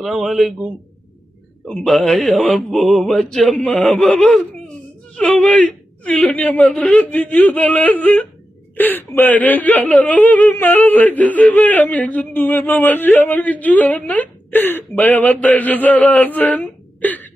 সালাম ভাই, আমার বউ, বাচ্চা, মা, বাবা, সবাই সিলোনিয়া মাদ্রাসার দ্বিতীয় তলা আছে। বাইরে খানার অভাবে মারা যাইতেছে। ভাই, আমি একজন দুবে প্রবাসী, আমার কিছু করার নাই। ভাই, আমার দেশে যারা আছেন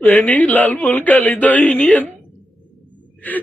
ফেনী লালপুর কালিত ইউনিয়ন,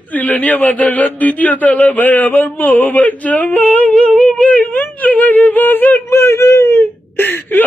সিলোনিয়া মাদ্রাসার দ্বিতীয় তলা ভাই, আমার বউ, বাচ্চা, মা, বাবা, ভাই সবাই রে বাসান বাইরে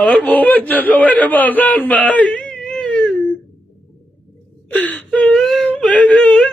আমার বউ বাচ্চা সবাই বাঁচান ভাই।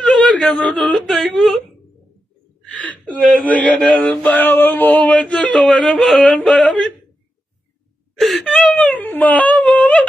সবার কাছে অনুরোধ থাকব সেখানে আছেন ভাই, আমার বউ বাচ্চা সবাই বাঁচান ভাই। আমি আমার মা, বাবা,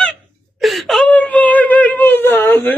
আমার ভাই ভাই বোঝা আছে।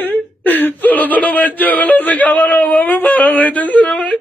ছোট ছোট বাচ্চা গুলো আছে খাবার অভাবে মারা যাইতেছে ভাই।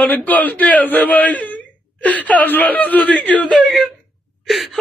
অনেক কষ্টে আছে ভাই। হাসপাতালে যদি কেউ থাকে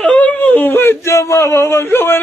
আমার বউ বাচ্চা মা বাবা সবাই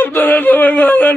আপনারা সবাই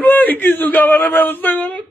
ভাই কিছু খাবারের ব্যবস্থা করেন।